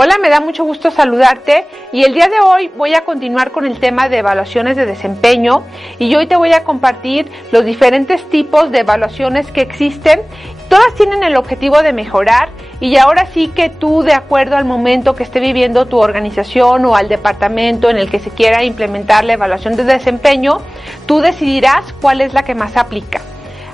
Hola, me da mucho gusto saludarte y el día de hoy voy a continuar con el tema de evaluaciones de desempeño y hoy te voy a compartir los diferentes tipos de evaluaciones que existen. Todas tienen el objetivo de mejorar y ahora sí que tú de acuerdo al momento que esté viviendo tu organización o al departamento en el que se quiera implementar la evaluación de desempeño, tú decidirás cuál es la que más aplica.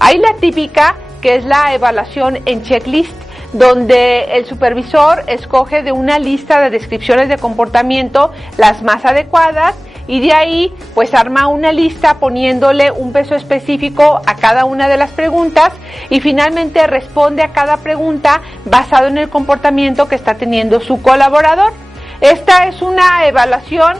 Hay la típica que es la evaluación en checklist donde el supervisor escoge de una lista de descripciones de comportamiento las más adecuadas y de ahí pues arma una lista poniéndole un peso específico a cada una de las preguntas y finalmente responde a cada pregunta basado en el comportamiento que está teniendo su colaborador. Esta es una evaluación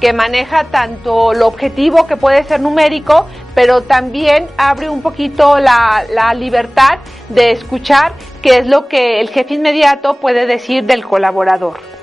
que maneja tanto lo objetivo que puede ser numérico, pero también abre un poquito la, la, libertad de escuchar qué es lo que el jefe inmediato puede decir del colaborador.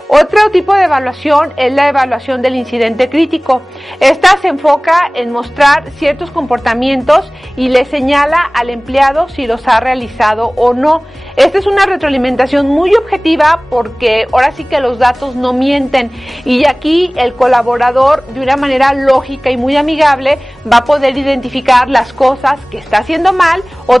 Otro tipo de evaluación es la evaluación del incidente crítico. Esta se enfoca en mostrar ciertos comportamientos y le señala al empleado si los ha realizado o no. Esta es una retroalimentación muy objetiva porque ahora sí que los datos no mienten y aquí el colaborador de una manera lógica y muy amigable va a poder identificar las cosas que está haciendo mal o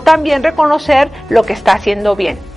también reconocer lo que está haciendo bien.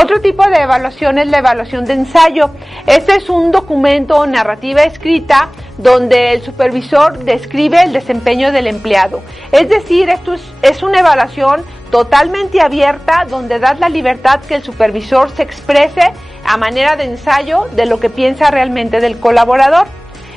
Otro tipo de evaluación es la evaluación de ensayo. Este es un documento o narrativa escrita donde el supervisor describe el desempeño del empleado. Es decir, esto es, una evaluación totalmente abierta donde das la libertad que el supervisor se exprese a manera de ensayo de lo que piensa realmente del colaborador.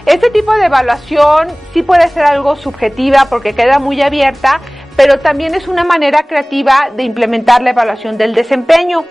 Este tipo de evaluación sí puede ser algo subjetiva porque queda muy abierta, pero también es una manera creativa de implementar la evaluación del desempeño.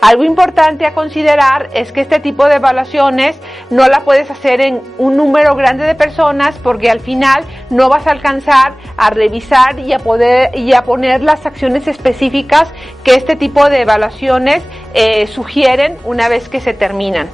Algo importante a considerar es que este tipo de evaluaciones no la puedes hacer en un número grande de personas porque al final no vas a alcanzar a revisar y a poder y a poner las acciones específicas que este tipo de evaluaciones eh, sugieren una vez que se terminan.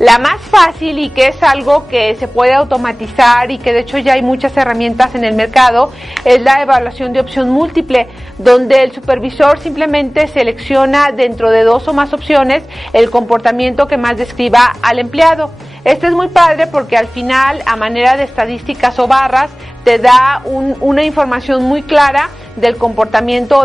La más fácil y que es algo que se puede automatizar y que de hecho ya hay muchas herramientas en el mercado es la evaluación de opción múltiple, donde el supervisor simplemente selecciona dentro de dos o más opciones el comportamiento que más describa al empleado. Este es muy padre porque al final, a manera de estadísticas o barras, te da una información muy clara del comportamiento o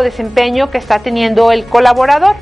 desempeño que está teniendo el colaborador.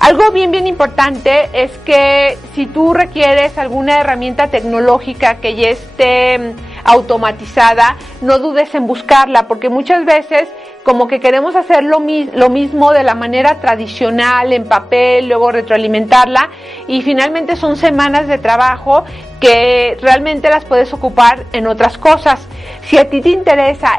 Algo bien, bien importante es que si tú requieres alguna herramienta tecnológica que ya esté mm, automatizada, no dudes en buscarla, porque muchas veces como que queremos hacer lo, lo, mismo de la manera tradicional, en papel, luego retroalimentarla, y finalmente son semanas de trabajo que realmente las puedes ocupar en otras cosas. Si a ti te interesa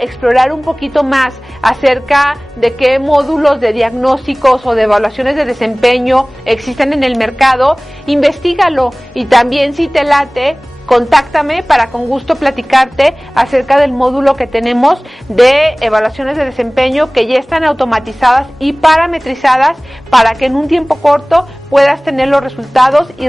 explorar un poquito más acerca de qué módulos de diagnósticos o de evaluaciones de desempeño existen en el mercado, investigalo y también si te late, contáctame para con gusto platicarte acerca del módulo que tenemos de evaluaciones de desempeño que ya están automatizadas y parametrizadas para que en un tiempo corto puedas tener los resultados y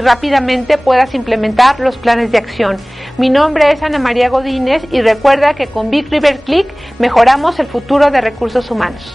rápidamente puedas implementar los planes de acción. Mi nombre es Ana María Godínez y recuerda que con Big River Click mejoramos el futuro de recursos humanos.